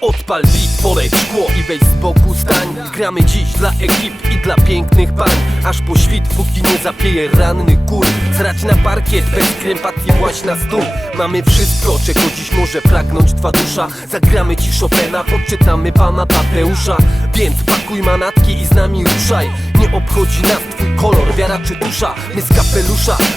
Odpal beat, polej w szkło i weź z boku stań. Gramy dziś dla ekip i dla pięknych pań. Aż po świt, póki nie zapieje ranny kur. Zrać na parkiet, bez krępacji właśnie na stół. Mamy wszystko, czego dziś może pragnąć twa dusza. Zagramy ci Chopina, podczytamy pana Tadeusza. Więc pakuj manatki i z nami ruszaj Nie obchodzi nas twój kolor, wiara czy dusza My z kapelusza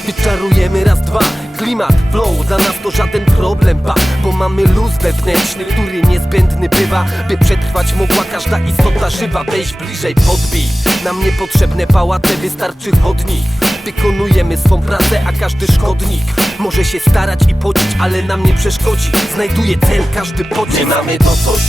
wyczarujemy raz, dwa. Klimat, flow, dla nas to żaden problem, ba Bo mamy luz wewnętrzny, który niezbędny bywa By przetrwać mogła każda istota żywa. Weź bliżej, podbij Nam niepotrzebne pałace, wystarczy chodnik Wykonujemy swą pracę, a każdy szkodnik Może się starać i pocić, ale nam nie przeszkodzi. Znajduje cel każdy pocisk. Nie mamy to coś,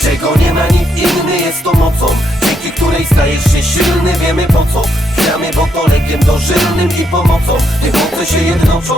czego nie ma nikt inny Jest to mocą, dzięki której stajesz się silny Wiemy po co, gramy bo to lekiem dożylnym i pomocą. Niech moce się jednoczą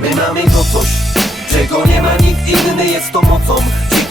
My mamy to coś, czego nie ma nikt inny Jest to mocą,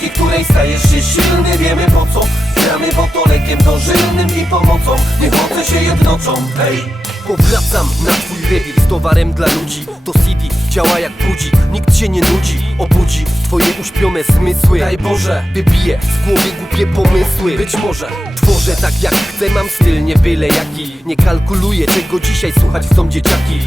dzięki której stajesz się silny Wiemy po co, gramy bo to lekiem dożylnym i pomocą. Niech moce się jednoczą, hej. Powracam na twój rewir z towarem dla ludzi. To CD działa jak budzik, nikt się nie nudzi. Obudzi twoje uśpione zmysły. Daj Boże, wybije z głowy głupie pomysły. Być może. Tworzę tak jak chcę, mam styl nie byle jaki. Nie kalkuluję czego dzisiaj słuchać chcą dzieciaki.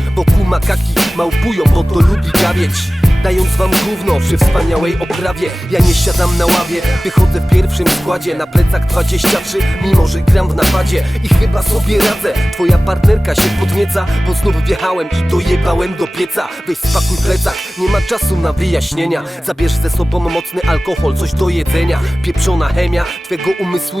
Wokół makaki małpują, bo to lubi gawieć Dając wam gówno przy wspaniałej oprawie. Ja nie siadam na ławie, wychodzę w pierwszym składzie. Na plecach 23, mimo że gram w napadzie. I chyba sobie radzę, twoja partnerka się podnieca Bo znów wjechałem i dojebałem do pieca. Weź spakuj plecak, nie ma czasu na wyjaśnienia. Zabierz ze sobą mocny alkohol, coś do jedzenia. Pieprzona chemia, twego umysłu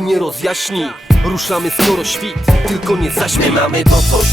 nie rozjaśni. Ruszamy skoro świt, tylko nie My zaśmiej mamy to coś,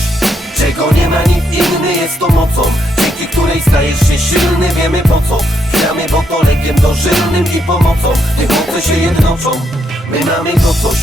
czego nie ma nikt inny Jest to mocą, dzięki której stajesz się silny Wiemy po co, gramy bo to lekiem dożylnym i pomocą. Niech moce się jednoczą My mamy to coś,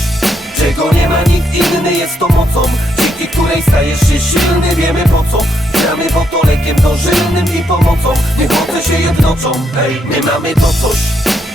czego nie ma nikt inny Jest to mocą, dzięki której stajesz się silny Wiemy po co, gramy bo to lekiem dożylnym i pomocą. Niech moce się jednoczą, hej My mamy to coś,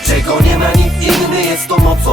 czego nie ma nikt inny Jest to mocą,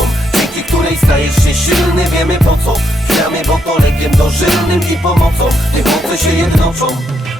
dzięki której stajesz się silny. Wiemy po co, gramy bo to lekiem dożylnym i pomocą. Niech moce się jednoczą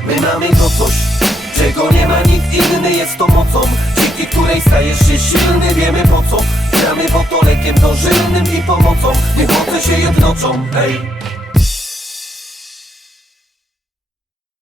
My mamy to coś, czego nie ma nikt inny. Jest to mocą, dzięki której stajesz się silny. Wiemy po co, gramy bo to lekiem dożylnym i pomocą. Niech moce się jednoczą, hej